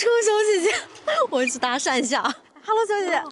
车小姐姐，我去搭讪一下。Hello，小姐姐。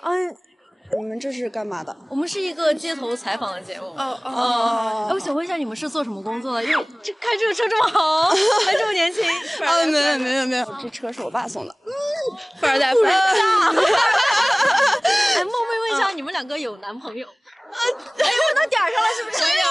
嗯，你们这是干嘛的？我们是一个街头采访的节目。哦哦。哎，我想问一下，你们是做什么工作的？因为这开这个车这么好，还这么年轻。啊，没有没有没有，这车是我爸送的。嗯富二代，富二代。哎，冒昧问一下，你们两个有男朋友？啊，哎，问到点上了，是不是？没有，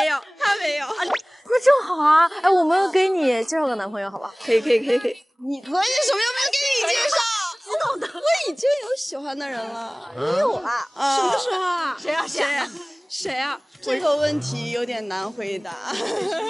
没有，他没有，他没有。那正好啊，哎，我们给你介绍个男朋友，好吧？可以，可以，可以，可以。你可以什么又没有给你介绍？知道的，我已经有喜欢的人了。你有了？什么时候啊？谁啊？谁啊？谁啊？这个问题有点难回答。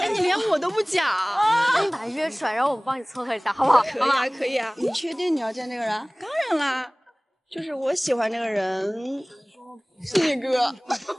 哎，你连我都不讲。那 你把他约出来，然后我们帮你撮合一下，好不好？可以啊，可以啊。你确定你要见这个人？当然啦，就是我喜欢这个人。是你哥，哦，什么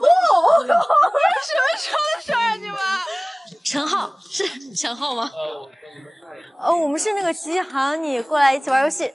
时候的事儿？你们？陈浩是陈浩吗？呃，我们是那个琪琪喊你过来一起玩游戏。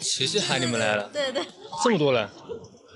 琪琪喊你们来了？对对对。这么多人？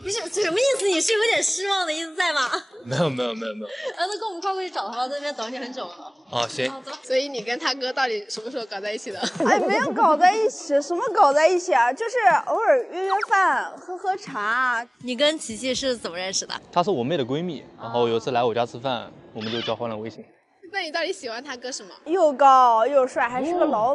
不是什么意思？你是有点失望的意思在吗？没有没有没有没有。啊，那跟我们快过去找他吧，在那边等你很久了。哦，行。所以你跟他哥到底什么时候搞在一起的？哎，没有搞在一起，什么搞在一起啊？就是偶尔约约饭，喝喝茶。你跟琪琪是怎么认识的？她是我妹的闺蜜，然后有次来我家吃饭，我们就交换了微信。那你到底喜欢他哥什么？又高又帅，还是个老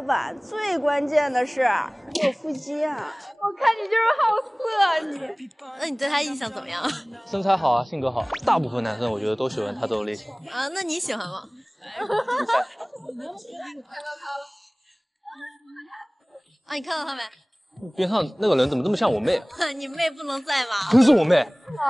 板，最关键的是有腹肌啊！我看你就是好色你。那你对他印象怎么样？身材好啊，性格好，大部分男生我觉得都喜欢他这种类型。啊，那你喜欢吗？啊，你看到他没？边上那个人怎么这么像我妹？你妹不能在吗？不是我妹。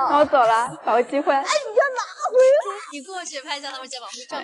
那我走了，找个机会。哎，你要拿回来。你过去拍一下他们肩膀，照吧。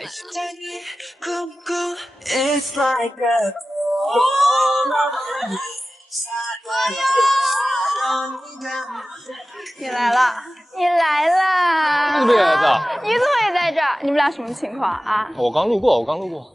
你来了，你来了。你怎么也在这？你怎么也在这？你们俩什么情况啊？我刚路过，我刚路过。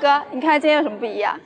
哥，你看今天有什么不一样？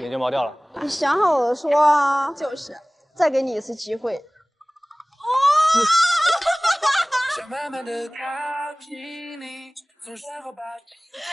眼睫毛掉了。你想好了说啊。就是。再给你一次机会。哦。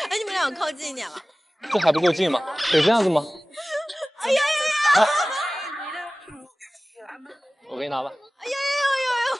哎，你们俩靠近一点了。这还不够近吗？得这样子吗？哎呀呀呀！我给你拿吧。哎呀呀呀呀！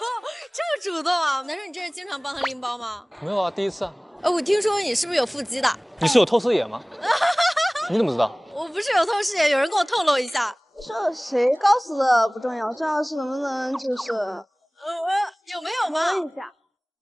这么主动啊，男生，你这是经常帮他拎包吗？没有啊，第一次啊。呃，我听说你是不是有腹肌的？你是有透视眼吗？你怎么知道？我不是有透视眼，有人给我透露一下。这谁告诉的不重要，重要是能不能就是，呃，有没有吗？摸一下，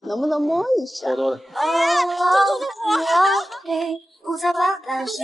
能不能摸一下？多多的。哎呀，偷偷的摸。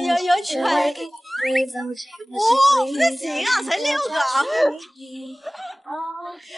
有有几块？哇，不行啊，才六个。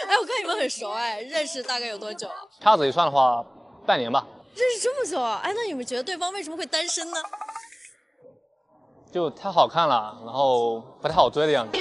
哎，我看你们很熟哎，认识大概有多久了？掐指一算的话，半年吧。认识这么久啊？哎，那你们觉得对方为什么会单身呢？就太好看了，然后不太好追的样子。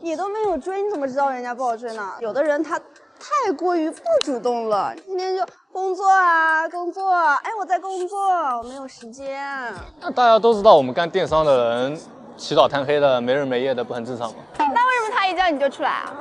你都没有追，你怎么知道人家不好追呢？有的人他太过于不主动了，天天就工作啊工作，哎我在工作，我没有时间。那大家都知道我们干电商的人起早贪黑的，没日没夜的，不很正常吗？那为什么他一叫你就出来啊？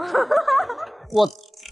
我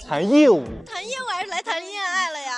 谈业务。谈业务还是来谈恋爱了呀？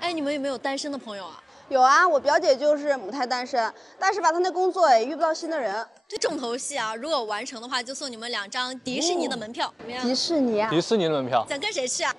哎，你们有没有单身的朋友啊？有啊，我表姐就是母胎单身，但是吧，她那工作也遇不到新的人。这重头戏啊，如果完成的话，就送你们两张迪士尼的门票，怎么样？迪士尼啊？迪士尼的门票。想跟谁去啊？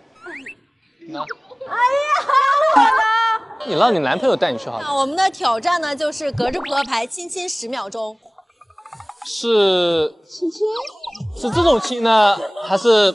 那。哎呀，我呢？你让你男朋友带你去好了。那我们的挑战呢，就是隔着扑克牌亲亲十秒钟。是亲亲？是这种亲呢，还是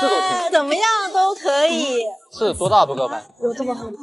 这种亲？怎么样都可以。是多大扑克牌？有这么厚吗？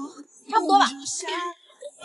差不多吧。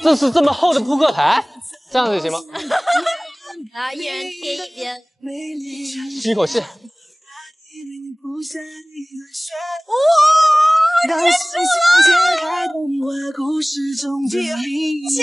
这是这么厚的扑克牌，这样子行吗？啊，一人贴一边，吸一口气。哇！结束了！前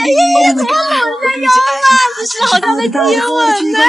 一夜怎么好像要了？不是好像在接吻呢？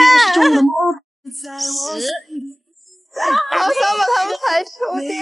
十，好想把他们排除掉。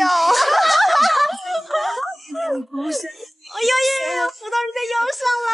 哎呦呦呦！扶到你的腰上了。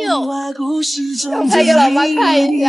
六，拍给老妈看一下。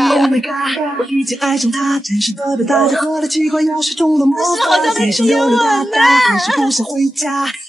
不是好像在接吻呢。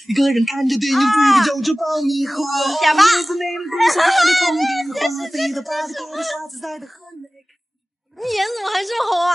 一个人看着电影，嘴里嚼着爆米花。哑巴。你眼怎么还这么红啊？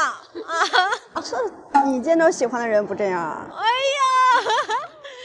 啊！你见到喜欢的人不这样啊？哎呀，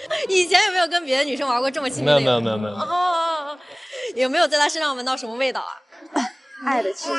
以前有没有跟别的女生玩过这么亲密的？没有没有没有没有。哦，有没有在她身上闻到什么味道啊？爱的气息。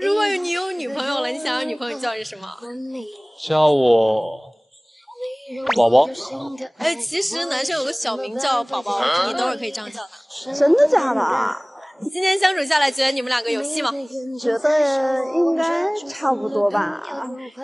如果你有女朋友了，你想让女朋友叫你什么？叫我宝宝。哎，其实男生有个小名叫宝宝，你等会儿可以这样叫他。真的假的？今天相处下来，觉得你们两个有戏吗？觉得应该差不多吧。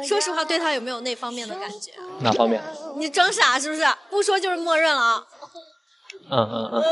说实话，对他有没有那方面的感觉？哪方面？你装傻是不是？不说就是默认了啊。嗯嗯嗯。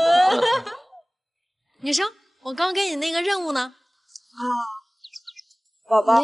女生，我刚给你那个任务呢。啊，宝宝。哎，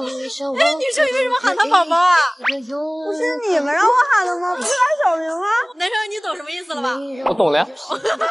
女生，你为什么喊他宝宝啊？不是你们让我喊的吗？不是喊小名吗？男生，你懂什么意思了吧？我懂了呀。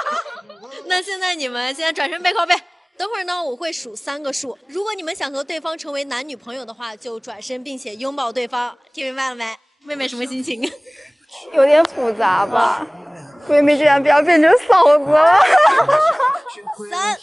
那现在你们现在转身背靠背，等会儿呢我会数三个数，如果你们想和对方成为男女朋友的话，就转身并且拥抱对方，听明白了没？妹妹什么心情？有点复杂吧，闺蜜居然不要变成嫂子了。三、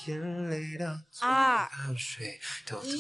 二、一。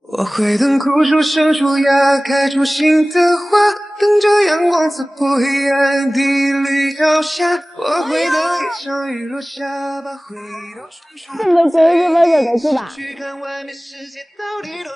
我会等枯树生出芽，开出新的花，等着阳光刺破黑暗，地里朝霞。我会等一场雨落下，把回忆都冲刷。这个闺蜜们忍得住吧？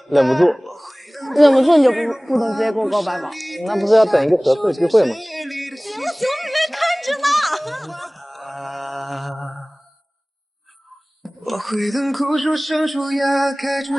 忍不住。忍不住你就不不能直接给我告白吗？那不是要等一个合适的机会吗？行了行了，妹妹看着呢。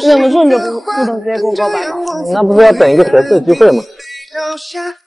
忍不住你就不不能直接给我告白吗？那不是要等一个合适的机会吗？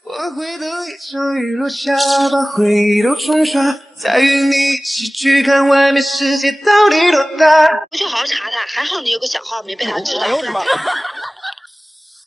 我会等一场雨落下，把回忆都冲刷，再与你一起去看外面世界到底多大。回去好好查查，还好你有个小号没被他知道。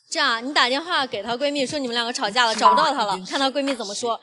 这样，你打电话给她闺蜜说你们两个吵架了，找不到她了，看她闺蜜怎么说。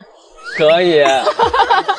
可以，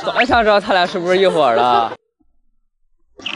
怎么想知道他俩是不是一伙的？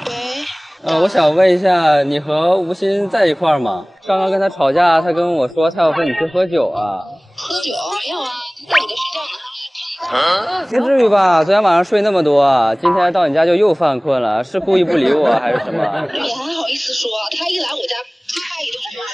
喂。呃，我想问一下，你和吴昕在一块儿吗？刚刚跟他吵架，他跟我说他要和你去喝酒啊。喝酒？没有啊，他在里头睡觉呢。不至于吧？昨天晚上睡那么多，今天到你家就又犯困了，是故意不理我还是什么？你还好意思说？他一来我家，他一动就说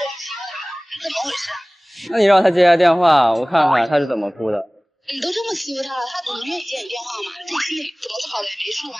怎么回事？那你让他接下电话，我看看他是怎么哭的。你都这么欺负他了，他能愿意接你电话吗？自己心里怎么好的也没数吧？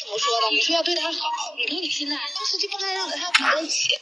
怎么说的？你说要对他好，你看你现在，当时就不该让他起，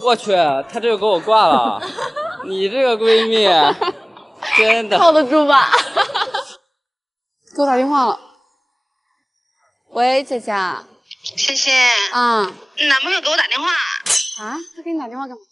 我去，他这就给我挂了。你这个闺蜜，真的靠得住吧？给我打电话了。喂，姐姐。欣欣。啊。男朋友给我打电话。啊？他给你打电话干嘛？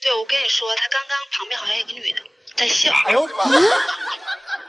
对，我跟你说，他刚刚旁边好像有个女的在笑。哎呦我的妈！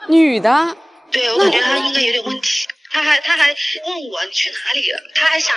女的？对，我感觉他应该有点问题。他还他还问我你去哪里了，他还想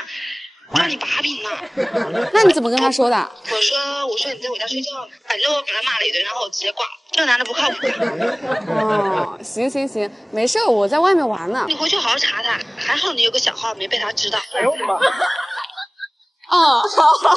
抓你把柄呢。那你怎么跟他说的？我说我说你在我家睡觉呢，反正我把他骂了一顿，然后我直接挂了。这个男的不靠谱。哦，行行行，没事，我在外面玩呢。你回去好好查查，还好你有个小号没被他知道。哎呦我的妈！哦，好好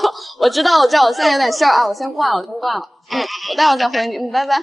好，我知道，我知道，我现在有点事儿啊，我先挂了，我先挂了。嗯，我待会再回你，嗯，拜拜。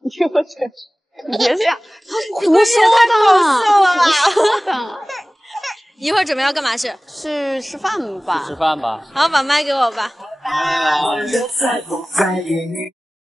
你我去。你别这样，他胡说太搞笑了吧！一会儿准备要干嘛去？去吃饭吧。吃饭吧。好，把麦给我吧。